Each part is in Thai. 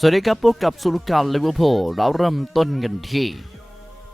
สวัสดีครับพบกับสุรการลิเวอร์พูลเราเริ่มต้นกันที่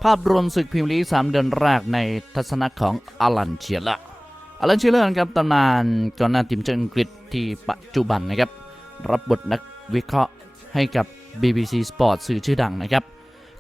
ภาพรวมศึกพรีเมียร์ลีสามเดือนแรกในทัศนะของอลันเชียร์อลันเชียร์นะครับตำนานกองหน้าทีมชาติอังกฤษที่ปัจจุบันนะครับ รับบทนักวิเคราะห์ให้กับ BBC Sport สื่อชื่อดังนะครับ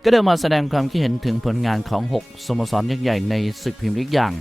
ก็ได้มาแสดงความคิดเห็นถึงผลงานของ 6 สโมสรยักษ์ใหญ่ในศึกพรีเมียร์ลีกอย่าง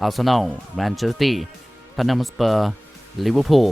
อาร์เซนอลแมนเชสเตอร์ทันนัมสเปอร์ลิเวอร์พูล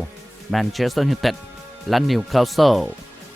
แมนเชสเตอร์ยูไนเต็ดและนิวคาสเซิล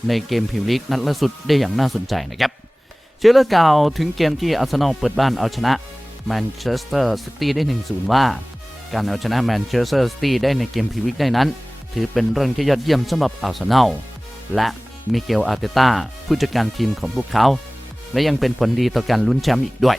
ในเกมพรีเมียร์ลีกนัดล่าสุดได้อย่างน่าสนใจนะครับเชื่อเลิกกล่าวถึงเกมที่อาร์เซนอลเปิดบ้านเอาชนะแมนเชสเตอร์ซิตี้ได้ 1-0 ว่า การเอาชนะแมนเชสเตอร์ซิตี้ได้ในเกมพรีเมียร์ลีกได้นั้น ถือเป็นเรื่องที่ยอดเยี่ยมสำหรับอาร์เซนอลและมิเกลอาร์เตต้าผู้จัดการทีมของพวกเขา และยังเป็นผลดีต่อการลุ้นแชมป์อีกด้วย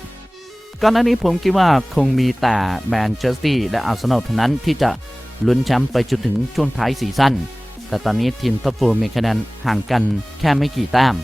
ก่อนหน้านี้ผมคิดว่าคงมีแต่แมนเชสเตอร์และอาร์เซนอลเท่านั้นที่จะลุ้นแชมป์ไปจนถึงช่วงท้ายซีซั่น แต่ตอนนี้ทีมท็อปโฟร์มีคะแนนห่างกันแค่ไม่กี่แต้ม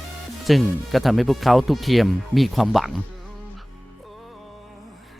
ซึ่งก็ทำให้พวกเขาทุกทีมมีความหวัง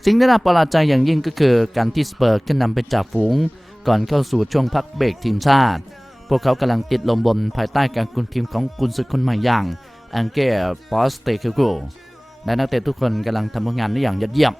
สิ่งที่น่าประหลาดใจอย่างยิ่งก็คือการที่สเปอร์ขึ้นนำเป็นจ่าฝูง ก่อนเข้าสู่ช่วงพักเบรกทีมชาติ พวกเขากำลังติดลมบนภายใต้การคุมทีมของกุนซือคนใหม่อย่างอังเกลปอสเตคิโกและนักเตะทุกคนกำลังทำงานได้อย่างยอดเยี่ยม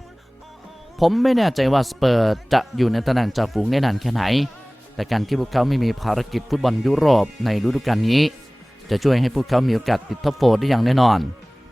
ผมไม่แน่ใจว่าสเปอร์จะอยู่ในตำแหน่งจ่าฝูงได้นานแค่ไหน แต่การที่พวกเขาไม่มีภารกิจฟุตบอลยุโรปในฤดูกาลนี้ จะช่วยให้พวกเขามีโอกาสติดท็อปโฟร์ได้อย่างแน่นอน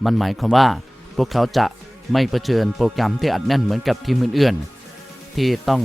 มันหมายความว่าพวกเขาจะไม่เผชิญโปรแกรมที่อัดแน่นเหมือนกับทีมอื่นๆ ที่ต้อง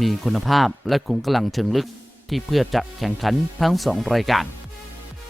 มีคุณภาพและคุมกำลังเชิงลึกที่เพื่อจะแข่งขันทั้ง 2 รายการ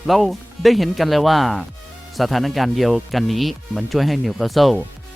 เราได้เห็นกันแล้วว่า สถานการณ์เดียวกันนี้มันช่วยให้นิวคาสเซิล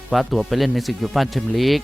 คว้าตัวไปเล่นในศึกยูฟ่าแชมเปี้ยนลีก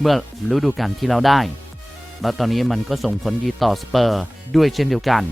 เมื่อฤดูกาลที่เราได้ และตอนนี้มันก็ส่งผลดีต่อสเปอร์ด้วยเช่นเดียวกัน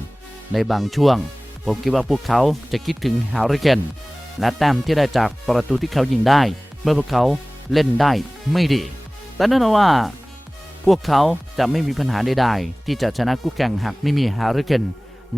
ในบางช่วง ผมคิดว่าพวกเขาจะคิดถึงฮาริเคนและแต้มที่ได้จากประตูที่เขายิงได้ เมื่อพวกเขาเล่นได้ไม่ดี แต่แน่นอนว่า พวกเขาจะไม่มีปัญหาใดๆที่จะชนะคู่แข่งหากไม่มีฮาริเคน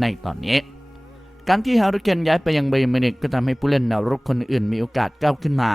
ในตอนนี้ การที่ฮาริเคนย้ายไปยังเบย์มินิกก็ทำให้ผู้เล่นแนวรุกคนอื่นมีโอกาสก้าวขึ้นมา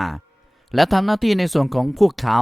และทำหน้าที่ในส่วนของพวกเขา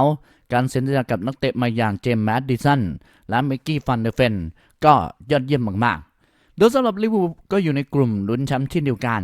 การเซ็นสัญญากับนักเตะมาอย่างเจมส์แมดดิสัน และมิกกี้ฟันเดอร์เฟนก็ยอดเยี่ยมมากๆ โดยสำหรับลิเวอร์พูลก็อยู่ในกลุ่มลุ้นแชมป์เช่นเดียวกัน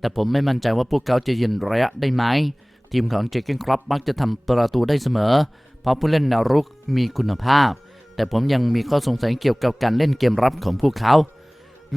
แต่ผมไม่มั่นใจว่าพวกเขาจะยืนระยะได้ไหม ทีมของเจเกนครอปมักจะทำประตูได้เสมอ เพราะผู้เล่นแนวรุกมีคุณภาพ แต่ผมยังมีข้อสงสัยเกี่ยวกับการเล่นเกมรับของพวกเขา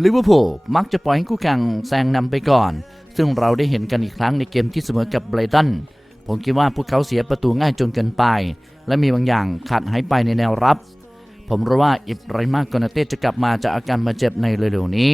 ลิเวอร์พูลมักจะปล่อยให้คู่แข่งแซงนำไปก่อน ซึ่งเราได้เห็นกันอีกครั้งในเกมที่เสมอกับไบรตันผมคิดว่าพวกเขาเสียประตูง่ายจนเกินไป และมีบางอย่างขาดหายไปในแนวรับ ผมรู้ว่าอิบไรมากกอนาเต้จะกลับมาจากอาการบาเจ็บในเร็วๆนี้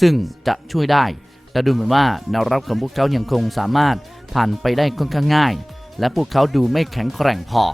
ซึ่งจะช่วยได้ แต่ดูเหมือนว่าแนวรับของพวกเขายังคงสามารถผ่านไปได้ค่อนข้างง่าย และพวกเขาดูไม่แข็งแกร่งพอ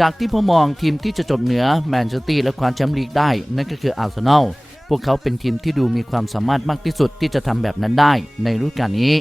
จากที่ผมมองทีมที่จะจบเหนือแมนเชสเตอร์และคว้าแชมป์ลีกได้ นั่นก็คืออาร์เซนอลพวกเขาเป็นทีมที่ดูมีความสามารถมากที่สุดที่จะทำแบบนั้นได้ในฤดูกาลนี้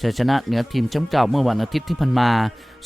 ชัยชนะเหนือทีมแชมป์เก่าเมื่อวันอาทิตย์ที่ผ่านมา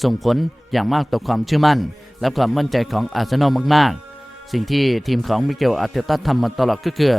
ส่งผลอย่างมากต่อความเชื่อมั่น และความมั่นใจของอาร์เซนอลมากๆ สิ่งที่ทีมของมิเกลอาร์เตต้าทำมาตลอดก็คือ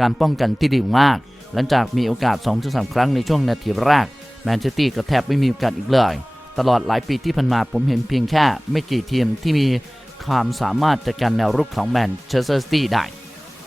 การป้องกันที่ดีมาก หลังจากมีโอกาส 2-3 ครั้งในช่วงนาทีแรกแมนเชสเตอร์ก็แทบไม่มีโอกาสอีกเลย ตลอดหลายปีที่ผ่านมาผมเห็นเพียงแค่ ไม่กี่ทีมที่มีความสามารถจัดการแนวรุกของแมนเชสเตอร์ซิตี้ได้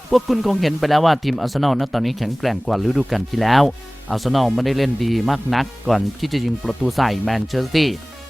พวกคุณคงเห็นไปแล้วว่าทีมอาร์เซนอลณตอนนี้แข็งแกร่งกว่าฤดูกาลที่แล้ว อาร์เซนอลไม่ได้เล่นดีมากนัก ก่อนที่จะยิงประตูใส่แมนเชสเตอร์ตี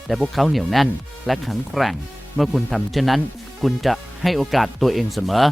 แต่พวกเขาเหนียวแน่นและแข็งแกร่ง เมื่อคุณทำเช่นนั้น คุณจะให้โอกาสตัวเองเสมอ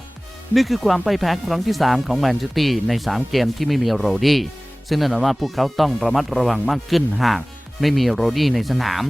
นี่คือความพ่ายแพ้ครั้งที่ 3 ของแมนเชสเตอร์ใน 3 เกมที่ไม่มีโรดี้ซึ่งแน่นอนว่าพวกเขาต้องระมัดระวังมากขึ้นหากไม่มีโรดี้ในสนาม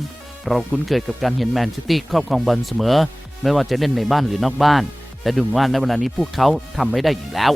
เราคุ้นเคยกับการเห็นแมนซิตี้ครอบครองบอลเสมอ ไม่ว่าจะเล่นในบ้านหรือนอกบ้าน แต่ดูเหมือนว่าในเวลานี้พวกเขาทำไม่ได้อีกแล้ว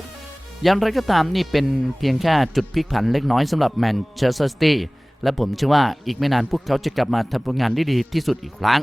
อย่างไรก็ตามนี่เป็นเพียงแค่จุดพลิกผันเล็กน้อยสำหรับแมนเชสเตอร์และผมเชื่อว่าอีกไม่นานพวกเขาจะกลับมาทำผลงานได้ดีที่สุดอีกครั้ง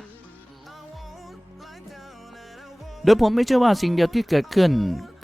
ดยผมไม่เชื่อว่าสิ่งเดียวที่เกิดขึ้น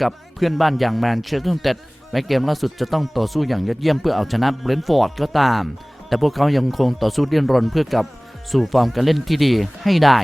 กับเพื่อนบ้านอย่างแมนเชสเตอร์ยูไนเต็ดในเกมล่าสุดจะต้องต่อสู้อย่างยอดเยี่ยมเพื่อเอาชนะเบรนท์ฟอร์ดก็ตาม แต่พวกเขายังคงต่อสู้ดิ้นรนเพื่อกับสู่ฟอร์มการเล่นที่ดีให้ได้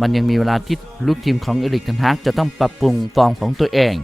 มันยังมีเวลาที่ลูกทีมของเอริกเทนฮากจะต้องปรับปรุงฟอร์มของตัวเอง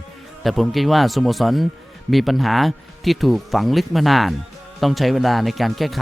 แต่ผมคิดว่าสโมสรมีปัญหาที่ถูกฝังลึกมานาน ต้องใช้เวลาในการแก้ไข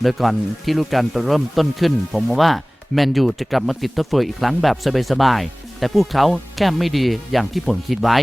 โดยก่อนที่ฤดูกาลจะเริ่มต้นขึ้น ผมมองว่าแมนยูจะกลับมาติดท็อปโฟร์อีกครั้งแบบสบายๆ แต่พวกเขาแค่ไม่ดีอย่างที่ผมคิดไว้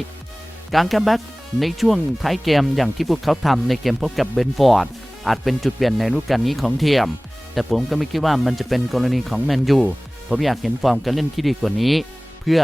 การแคมแบ็กในช่วงท้ายเกมอย่างที่พวกเขาทำในเกมพบกับเบนฟอร์ดอาจเป็นจุดเปลี่ยนในฤดูกาลนี้ของเทียม แต่ผมก็ไม่คิดว่ามันจะเป็นกรณีของแมนยูผมอยากเห็นฟอร์มการเล่นที่ดีกว่านี้ เพื่อ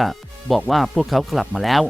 บอกว่าพวกเขากลับมาแล้ว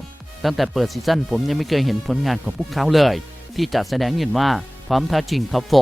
ตั้งแต่เปิดซีซั่นผมยังไม่เคยเห็นผลงานของพวกเขาเลย ที่จะแสดงเห็นว่าพร้อมท้าชิงท็อปโฟ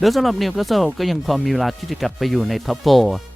โดยสำหรับนิวคาสเซิลก็ยังพอมีเวลาที่จะกลับไปอยู่ในท็อปโฟ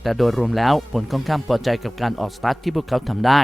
แต่โดยรวมแล้วผลค่อนข้างพอใจกับการออกสตาร์ทที่พวกเขาทำได้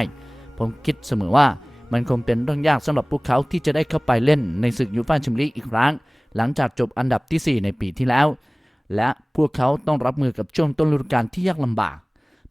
ผมคิดเสมอว่ามันคงเป็นเรื่องยากสำหรับพวกเขาที่จะได้เข้าไปเล่นในศึกยูฟ่าแชมเปี้ยนลีกอีกครั้ง หลังจากจบอันดับทีสี่4 ในปีที่แล้ว และพวกเขาต้องรับมือกับช่วงต้นฤดูกาลที่ยากลำบาก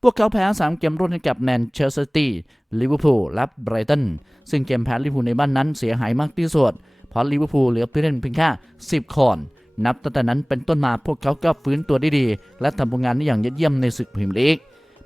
พวกเขาแพ้ 3 เกมรวดให้กับแมนเชสเตอร์ซิตี้ลิเวอร์พูลและไบรตันซึ่งเกมแพ้ลิเวอร์พูลในบ้านนั้นเสียหายมากที่สุดเพราะลิเวอร์พูลเหลือผู้เล่นเพียงแค่10คน นับตั้งแต่นั้นเป็นต้นมาพวกเขาก็ฟื้นตัวได้ดี และทำผลงานได้อย่างยอดเยี่ยมในศึกพรีเมียร์ลีก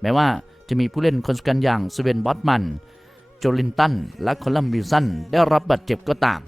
แม้ว่าจะมีผู้เล่นคนสำคัญอย่างสเวนบอตมัน โจลินตัน และคอลัมบิลสันได้รับบาดเจ็บก็ตาม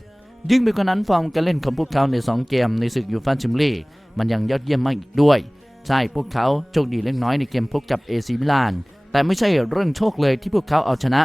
ยิ่งไปกว่านั้นฟอร์มการเล่นของพวกเขาใน 2 เกมในศึกยูฟ่าแชมเปี้ยนลีกมันยังยอดเยี่ยมมากอีกด้วย ใช่พวกเขาโชคดีเล็กน้อยในเกมพบกับเอซีมิลาน แต่ไม่ใช่เรื่องโชคเลยที่พวกเขาเอาชนะ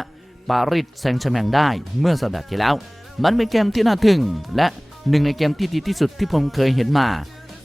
ปารีสแซงต์แชร์แมงได้เมื่อสัปดาห์ที่แล้ว มันเป็นเกมที่น่าทึ่งและ หนึ่งในเกมที่ดีที่สุดที่ผมเคยเห็นมา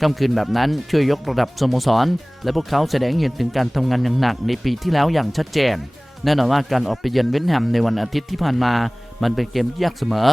ค่ำคืนแบบนั้นช่วยยกระดับสโมสร และพวกเขาแสดงเห็นถึงการทำงานอย่างหนักในปีที่แล้วอย่างชัดเจน แน่นอนว่าการออกไปเยือนเวสต์แฮมในวันอาทิตย์ที่ผ่านมา มันเป็นเกมยากเสมอ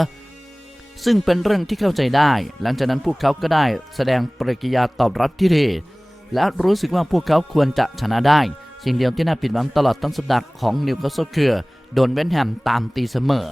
ซึ่งเป็นเรื่องที่เข้าใจได้ หลังจากนั้นพวกเขาก็ได้แสดงปฏิกิริยาตอบรับที่ดีและรู้สึกว่าพวกเขาควรจะชนะได้ สิ่งเดียวที่น่าผิดหวังตลอดทั้งสัปดาห์ของนิวคาสเซิลคือโดนเวสต์แฮมตามตีเสมอ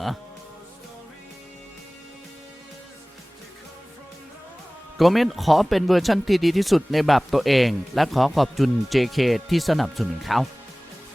โกเมนขอเป็นเวอร์ชั่นที่ดีที่สุดในแบบตัวเอง และขอขอบจุน JK ที่สนับสนุนเขา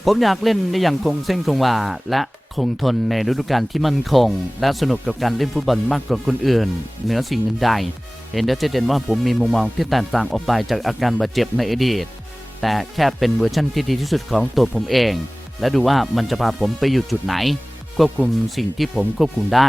ผมอยากเล่นได้อย่างคงเส้นคงวา และคงทนในฤดูกาลที่มั่นคง และสนุกกับการเล่นฟุตบอลมากกว่าคนอื่น เหนือสิ่งอื่นใด เห็นได้ชัดเจนว่าผมมีมุมมองที่แตกต่างออกไปจากอาการบาดเจ็บในอดีต แต่แค่เป็นเวอร์ชั่นที่ดีที่สุดของตัวผมเอง และดูว่ามันจะพาผมไปอยู่จุดไหน ควบคุมสิ่งที่ผมควบคุมได้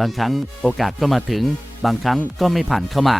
บางครั้งโอกาสก็มาถึง บางครั้งก็ไม่ผ่านเข้ามา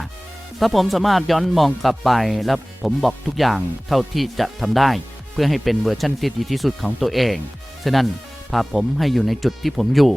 ถ้าผมสามารถย้อนมองกลับไป และผมบอกทุกอย่างเท่าที่จะทำได้ เพื่อให้เป็นเวอร์ชั่นที่ดีที่สุดของตัวเอง ฉะนั้นพาผมให้อยู่ในจุดที่ผมอยู่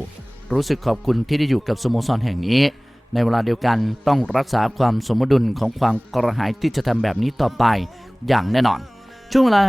รู้สึกขอบคุณที่ได้อยู่กับสโมสรแห่งนี้ ในเวลาเดียวกันต้องรักษาความสมดุลของความกระหายที่จะทำแบบนี้ต่อไปอย่างแน่นอน ช่วงเวลา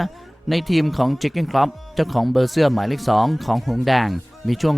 ในทีมของเจคเกนครอปเจ้าของเบอร์เสื้อหมายเลข2ของหงแดงมีช่วง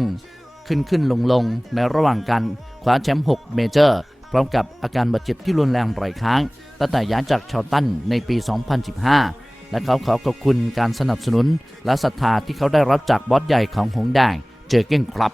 ขึ้นขึ้นลงลงในระหว่างการคว้าแชมป์6เมเจอร์ พร้อมกับอาการบาดเจ็บที่รุนแรงหลายครั้งตั้งแต่ย้ายจากชาวตันในปี 2015 และเขาขอขอบคุณการสนับสนุน และศรัทธาที่เขาได้รับจากบอสใหญ่ของหงแดงเจอเก้งครับ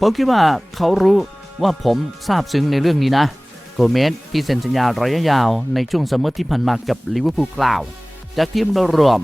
ผมคิดว่าเขารู้ว่าผมซาบซึ้งในเรื่องนี้นะ โกเมสที่เซ็นสัญญาระยะยาวในช่วงซัมเมอร์ที่ผ่านมากับลิเวอร์พูลกล่าว จากทีมโดยรวม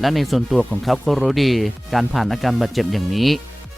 และในส่วนตัวของเขาก็รู้ดี การผ่านอาการบาดเจ็บอย่างนี้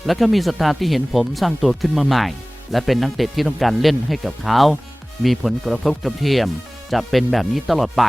และก็มีศรัทธาที่เห็นผมสร้างตัวขึ้นมาใหม่ และเป็นนักเตะที่ต้องการเล่นให้กับเขา มีผลกระทบกับทียม จะเป็นแบบนี้ตลอดไป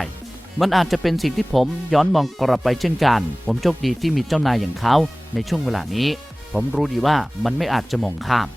มันอาจจะเป็นสิ่งที่ผมย้อนมองกลับไปเช่นกัน ผมโชคดีที่มีเจ้านายอย่างเขาในช่วงเวลานี้ ผมรู้ดีว่ามันไม่อาจจะมองข้าม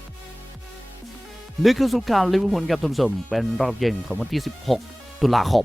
นี่คือสุขการลิเวอร์พูลกับทุมสมเป็นรอบเย็นของวันที่ 16 ตุลาคม